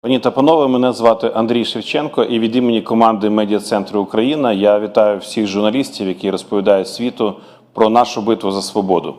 Пані та панове, мене звати Андрій Шевченко, і від імені команди Медіа Центру Україна я вітаю всіх журналістів, які розповідають світу про нашу битву за свободу.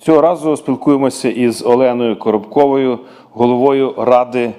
Цього разу спілкуємося із Оленою Коробковою, головою Ради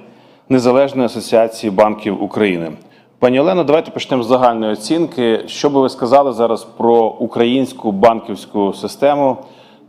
Незалежної асоціації банків України. Пані Олено, давайте почнемо з загальної оцінки. Що би ви сказали зараз про українську банківську систему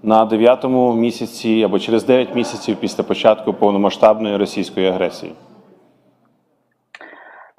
на 9-му місяці або через 9 місяців після початку повномасштабної російської агресії?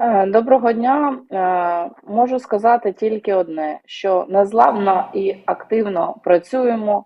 Е, Доброго дня. Е, Можу сказати тільки одне: що незламно і активно працюємо,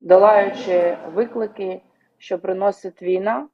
долаючи виклики, що приносить війна.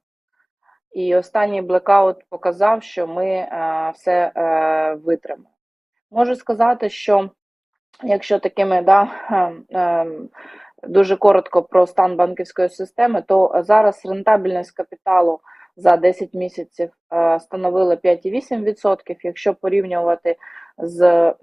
І останній блекаут показав, що ми е, все витримаємо. Можу сказати, що якщо такими да, дуже коротко про стан банківської системи, то зараз рентабельність капіталу за 10 місяців е, становила 5,8%. Якщо порівнювати з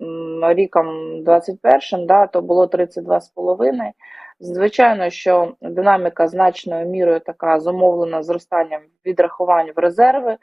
ріком 21, да, то було 32,5%. Звичайно, що динаміка значною мірою така зумовлена зростанням відрахувань в резерви,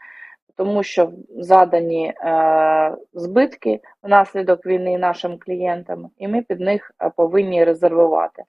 тому що задані е, збитки внаслідок війни нашим клієнтам, і ми під них е, повинні резервувати.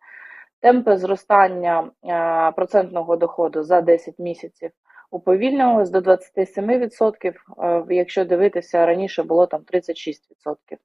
Темпи зростання е, процентного доходу за 10 місяців уповільнювалися до 27%, е, якщо дивитися, раніше було там 36%.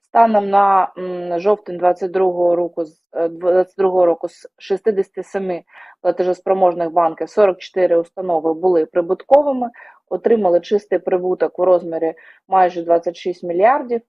Станом на жовтень 22 року, з- е, 22 року з 67 платежеспроможних банків 44 установи були прибутковими, отримали чистий прибуток у розмірі майже 26 мільярдів,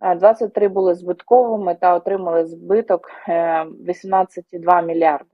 а 23 були збитковими та отримали збиток е, 18,2 мільярди.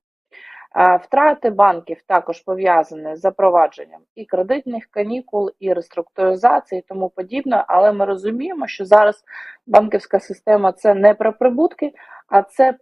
Втрати банків також пов'язані з запровадженням і кредитних канікул, і реструктуризації, і тому подібне. Але ми розуміємо, що зараз банківська система це не про прибутки, а це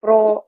про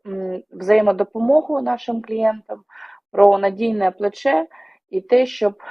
взаємодопомогу нашим клієнтам, про надійне плече і те, щоб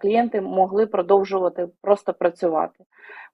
клієнти могли продовжувати просто працювати.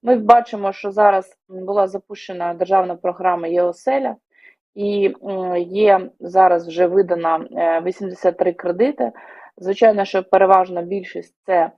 Ми бачимо, що зараз була запущена державна програма ЄОСЕЛЯ. І є зараз вже видано е, 83 кредити. Звичайно, що переважна більшість це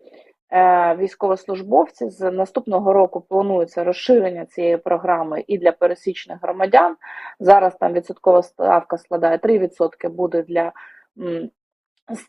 е, військовослужбовці. З наступного року планується розширення цієї програми і для пересічних громадян. Зараз там відсоткова ставка складає 3%, буде для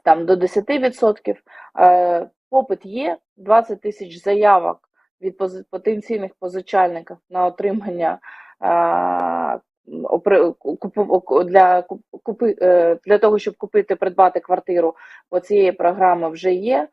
там, до 10%. Е, Попит є, 20 тисяч заявок від потенційних позичальників на отримання е, для, купи, е, для того, щоб купити, придбати квартиру по цієї програми вже є.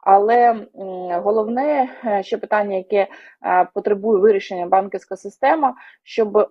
Але головне е, ще питання, яке е, потребує вирішення банківська система, щоб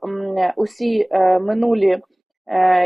усі минулі,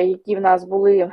які в нас були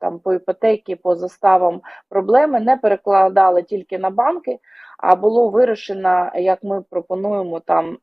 там по іпотеки, по заставам проблеми, не перекладали тільки на банки, а було вирішено, як ми пропонуємо там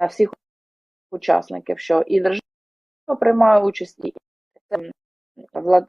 на всіх учасників, що і держава приймає участь, і це, влад,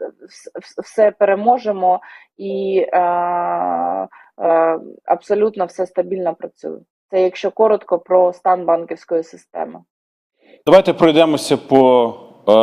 все переможемо, і е, е, абсолютно все стабільно працює. Це якщо коротко про стан банківської системи. Давайте пройдемося по, е,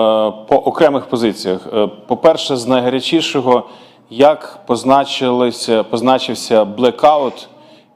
по окремих позиціях. Е, По-перше, з найгарячішого, як позначилися, позначився блекаут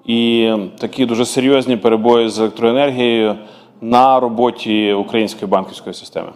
і такі дуже серйозні перебої з електроенергією на роботі української банківської системи.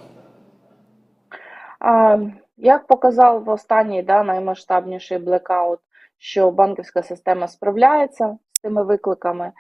Як показав в останній да, наймасштабніший блекаут, що банківська система справляється з цими викликами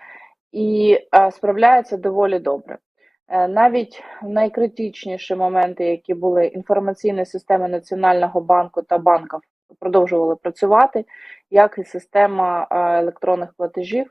і справляється доволі добре. Е, Навіть найкритичніші моменти, які були інформаційні системи Національного банку та банків, продовжували працювати, як і система е, електронних платежів.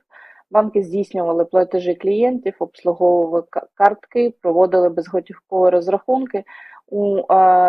Банки здійснювали платежі клієнтів, обслуговували картки, проводили безготівкові розрахунки. У е,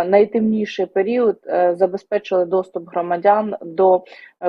найтемніший період е, забезпечили доступ громадян до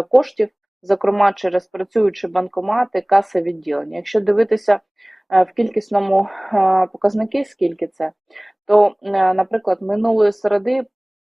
коштів, зокрема через працюючі банкомати, каси відділення. Якщо дивитися в кількісному показники, скільки це, то, наприклад, минулої середи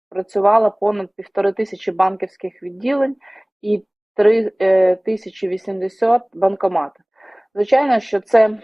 працювало понад півтори тисячі банківських відділень і 3080 банкоматів. Звичайно, що це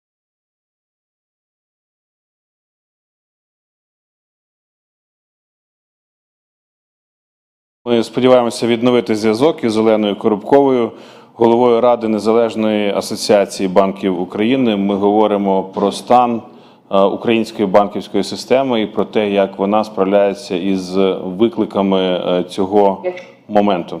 Ми сподіваємося відновити зв'язок із Оленою Коробковою, головою Ради Незалежної асоціації банків України. Ми говоримо про стан е, української банківської системи і про те, як вона справляється із викликами е, цього моменту.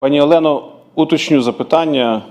Пані Олено, уточню запитання.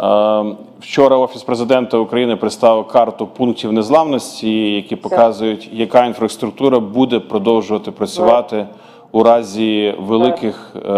Е, Вчора Офіс президента України представив карту пунктів незламності, які показують, яка інфраструктура буде продовжувати працювати у разі великих, е,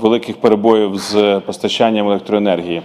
великих перебоїв з постачанням електроенергії.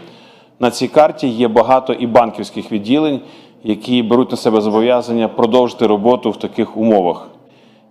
На цій карті є багато і банківських відділень, які беруть на себе зобов'язання продовжити роботу в таких умовах.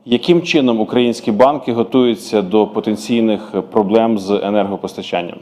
Яким чином українські банки готуються до потенційних проблем з енергопостачанням?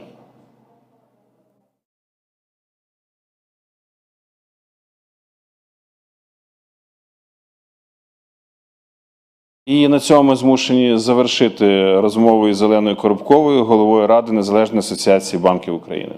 І на цьому ми змушені завершити розмову із Зеленою Коробковою, головою Ради Незалежної асоціації банків України.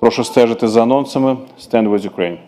Прошу стежити за анонсами. Stand with Ukraine.